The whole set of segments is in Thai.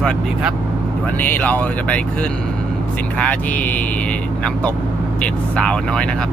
สวัสดีครับ วันนี้เราจะไปขึ้นสินค้าที่น้ำตกเจ็ดสาวน้อยนะครับ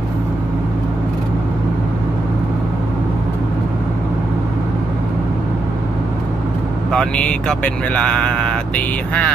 ตอนนี้ก็เป็นเวลาตีห้า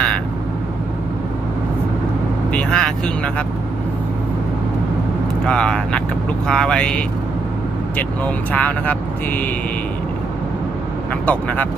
ตีห้าครึ่งนะครับ ก็นัดกับลูกค้าไว้เจ็ดโมงเช้านะครับที่น้ำตกนะครับ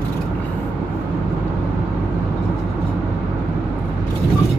Thank you.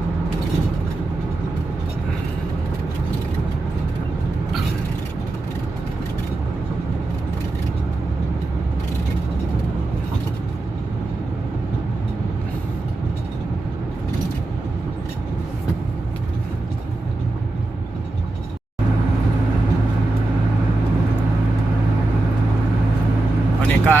นนี้ก็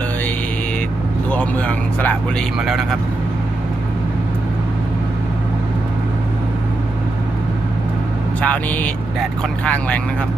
เลยตัวเมืองสระบุรีมาแล้วนะครับ เช้านี้แดดค่อนข้างแรงนะครับ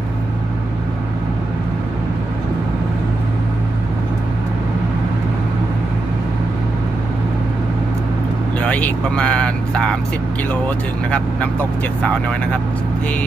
เหลืออีกประมาณ 30 กิโลถึงนะครับ น้ำตกเจ็ดสาวน้อยนะครับ ที่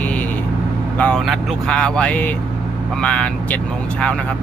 เรานัดลูกค้าไว้ประมาณ7โมงเช้านะครับ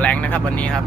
แรงนะครับวันนี้ครับ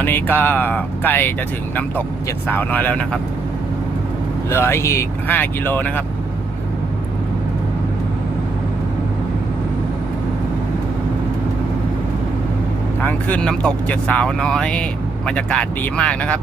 อนนี้ก็ใกล้จะถึงน้ำตกเจ็ดสาวน้อยแล้วนะครับ เหลืออีกห้ากิโลนะครับ ทางขึ้นน้ำตกเจ็ดสาวน้อยบรรยากาศดีมากนะครับ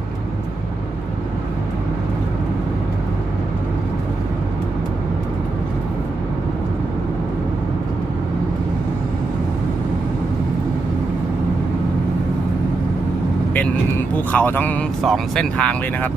เป็นภู เขาทั้งสองเส้นทางเลยนะครับ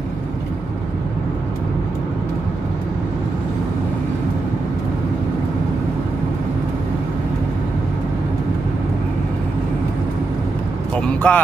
ผมก็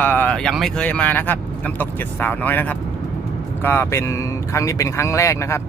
ยังไม่เคยมานะครับ น้ำตกเจ็ดสาวน้อยนะครับ ก็เป็นครั้งนี้เป็นครั้งแรกนะครับ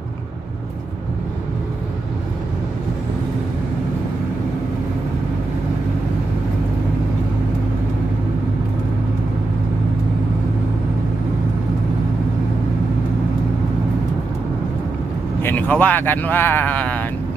เห็นเขาว่ากันว่า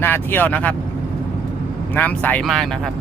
น่าเที่ยวนะครับ น้ำใสมากนะครับ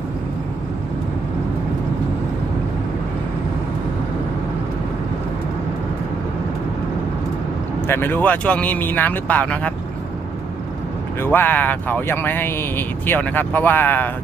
แต่ไม่รู้ว่าช่วงนี้มีน้ำหรือเปล่านะครับ หรือว่าเขายังไม่ให้เที่ยวนะครับ เพราะว่า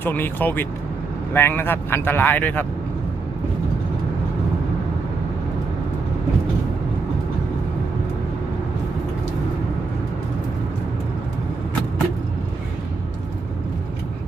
ช่วงนี้โควิด แรงนะครับ อันตรายด้วยครับ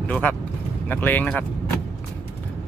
ดูครับ นักเลงนะครับ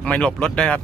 ไม่หลบรถด้วยครับ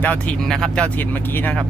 เจ้าถิ่นนะครับ เจ้าถิ่นเมื่อกี้นะครับ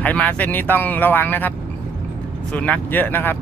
ใครมาเส้นนี้ต้องระวังนะครับ สุนัขเยอะนะครับ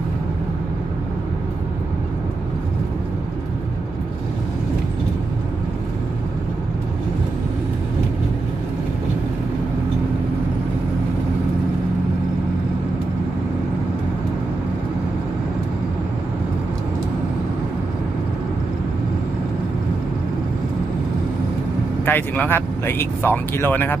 ใกล้ถึงแล้วครับ เหลืออีกสองกิโลนะครับ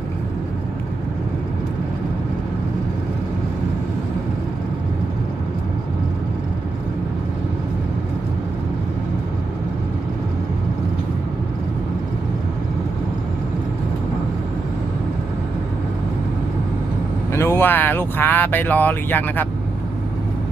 ไม่รู้ว่าลูกค้าไปรอหรือยังนะครับ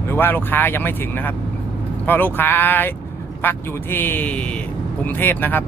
หรือว่าลูกค้ายังไม่ถึงนะครับ เพราะลูกค้าพักอยู่ที่กรุงเทพนะครับ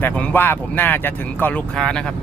แต่ผมว่าผมน่าจะถึงก่อนลูกค้านะครับ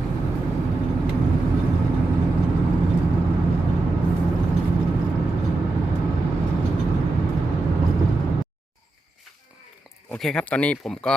โอเคครับ ตอนนี้ผมก็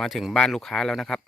มาถึงบ้านลูกค้าแล้วนะครับ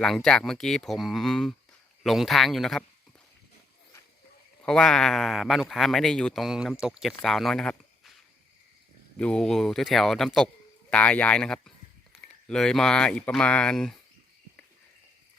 หลังจากเมื่อกี้ผมหลงทางอยู่นะครับ เพราะว่าบ้านลูกค้าไม่ได้อยู่ตรงน้ำตกเจ็ดสาวน้อยนะครับ อยู่แถวๆน้ำตกตายายนะครับ เลยมาอีกประมาณ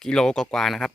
กิโลกว่าๆนะครับ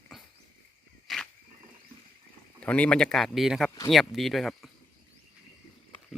แถวนี้บรรยากาศดีนะครับ เงียบดีด้วยครับ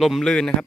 ลมลื่นนะครับ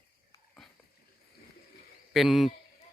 เป็น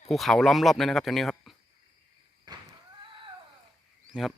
ภูเขาล้อมรอบเลยนะครับแถวนี้ครับนี่ครับ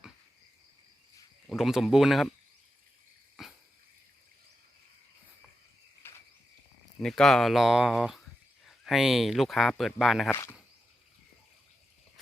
อุดมสมบูรณ์นะครับ นี่ก็รอให้ลูกค้าเปิดบ้านนะครับ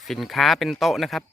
สินค้าเป็นโต๊ะนะครับ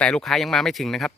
แต่ลูกค้ายังมาไม่ถึงนะครับ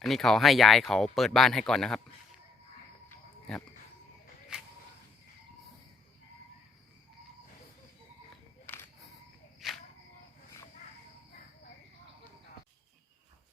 อันนี้เขาให้ย้ายเขาเปิดบ้านให้ก่อนนะครับนะครับ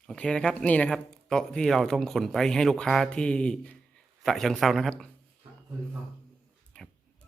โอเคนะครับนี่นะครับโต๊ะที่เราต้องขนไปให้ลูกค้าที่สะเชิงเซานะครับ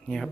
นี่ครับ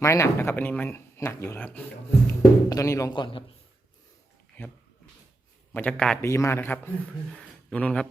ไม้หนักนะครับ อันนี้มัน หนักอยู่ครับเอาตัวนี้ลงก่อนครับ ครับบรรยากาศดีมากนะครับ ดูนู่นครับ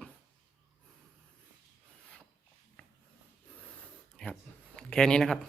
ครับ แค่นี้นะครับ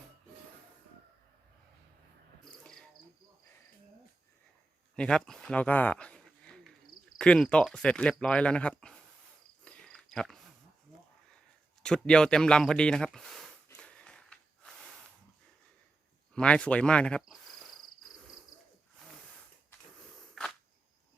นี่ครับ เราก็ขึ้นโต๊ะเสร็จเรียบร้อยแล้วนะครับ ครับ ชุดเดียวเต็มลำพอดีนะครับ ไม้สวยมากนะครับ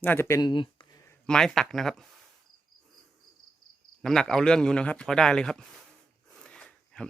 น่าจะเป็นไม้สักนะครับ น้ำหนักเอาเรื่องอยู่นะครับ พอได้เลยครับ ครับ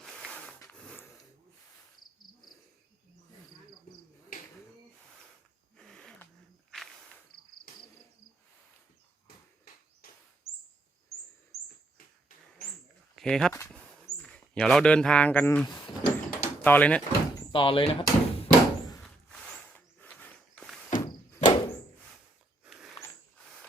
โอเคครับ เดี๋ยวเราเดินทางกันต่อเลยเนี่ย ต่อเลยนะครับ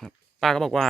ครับป้าก็บอกว่า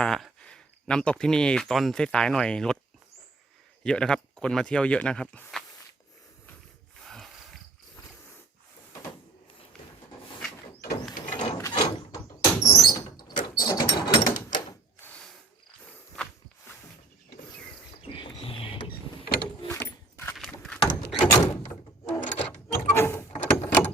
น้ำตกที่นี่ตอนสายๆหน่อยรถเยอะนะครับ คนมาเที่ยวเยอะนะครับ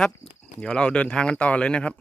ครับ เดี๋ยวเราเดินทางกันต่อเลยนะครับ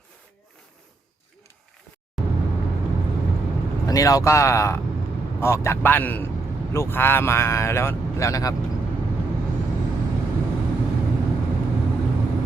อันนี้เราก็ออกจากบ้านลูกค้ามาแล้วแล้วนะครับ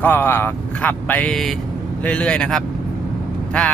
ก็ขับไปเรื่อย ๆ นะครับ ถ้า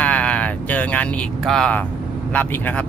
เจองานอีกก็รับอีกนะครับ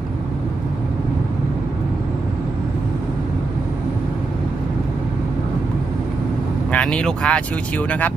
งานนี้ลูกค้าชิวๆนะครับ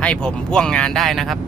ให้ผมพ่วงงานได้นะครับ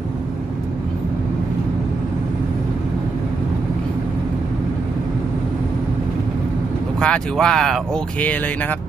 ลูกค้าถือว่าโอเคเลยนะครับ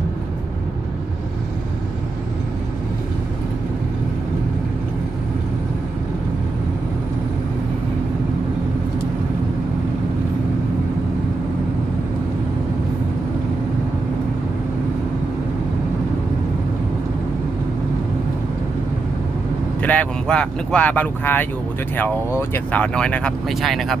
ทีแรกผมว่านึกว่าบ้านลูกค้าอยู่แถวเจ็ดสาวน้อยนะครับ ไม่ใช่นะครับ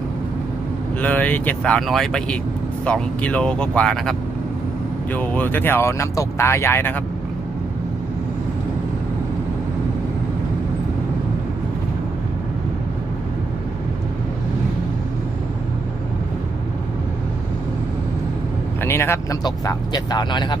เลยเจ็ดสาวน้อยไปอีกสองกิโลกว่านะครับ อยู่แถวน้ำตกตายายนะครับ อันนี้นะครับ น้ำตกสาวเจ็ดสาวน้อยนะครับ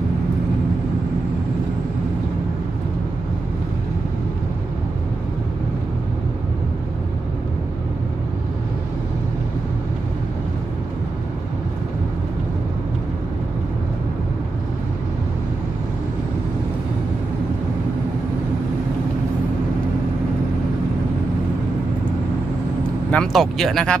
น้ำตกเยอะนะครับ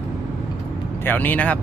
แถวนี้นะครับ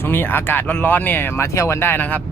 ช่วงนี้อากาศร้อนๆเนี่ย มาเที่ยวกันได้นะครับ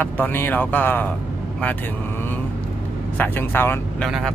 ครับ ตอนนี้เราก็มาถึงสายเชิงเซาแล้วนะครับ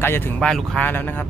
ใกล้จะถึงบ้านลูกค้าแล้วนะครับ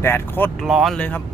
แดดโคตรร้อนเลยครับ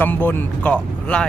ตำบลเกาะไร่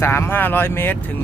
สามห้าร้อยเมตรถึง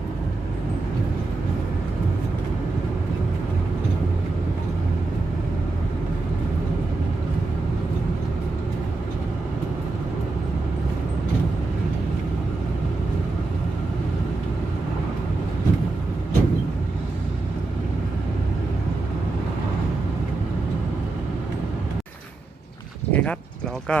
โอเคครับ เรา ก็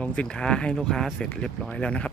ลงสินค้าให้ลูกค้าเสร็จเรียบร้อยแล้วนะครับ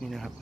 นี่นะครับ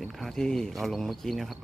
สินค้าที่เราลงเมื่อกี้นะครับ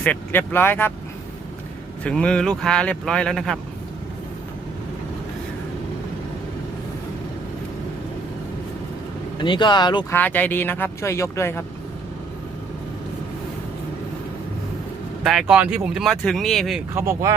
เสร็จเรียบร้อยครับ ถึงมือลูกค้าเรียบร้อยแล้วนะครับ นนี้ก็ลูกค้าใจดีนะครับ ช่วยยกด้วยครับ แต่ก่อนที่ผมจะมาถึงนี่พี่เขาบอกว่า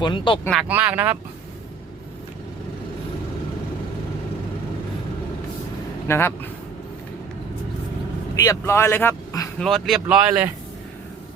ฝนตกหนักมากนะครับ นะครับ เรียบร้อยเลยครับรถเรียบร้อยเลย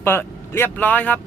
เปิดเรียบร้อยครับ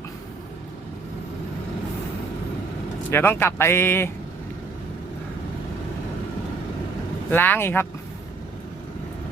เดี๋ยวต้องกลับไปล้างอีกครับ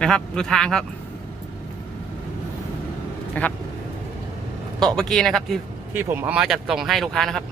นะครับ ดูทางครับ นะครับโต๊ะเมื่อกี้นะครับ ที่ที่ผมเอามาจัดส่งให้ลูกค้านะครับ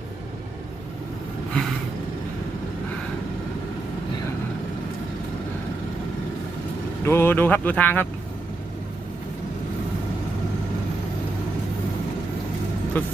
ดูดูครับดูทางครับ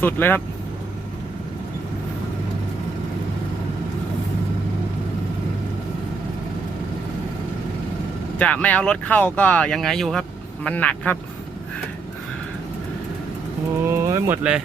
สุดๆเลยครับ จะไม่เอารถเข้าก็ยังไงอยู่ครับ มันหนักครับ โอ้ยหมดเลย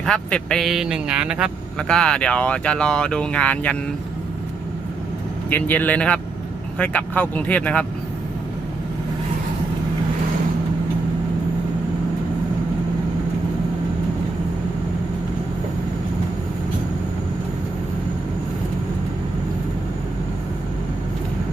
คครับเสร็จไปหนึ่งงานนะครับ แล้วก็เดี๋ยวจะรอดูงานยัน เย็นๆเลยนะครับ ค่อยกลับเข้ากรุงเทพนะครับ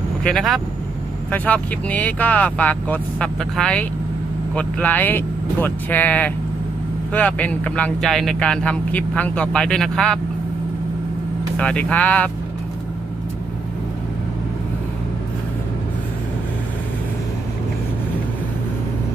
โอเคนะครับ ถ้าชอบคลิปนี้ก็ฝากกด subscribe กดไลค์ กดแชร์ พื่อเป็นกำลังใจในการทำคลิปครั้งต่อไปด้วยนะครับ สวัสดีครับ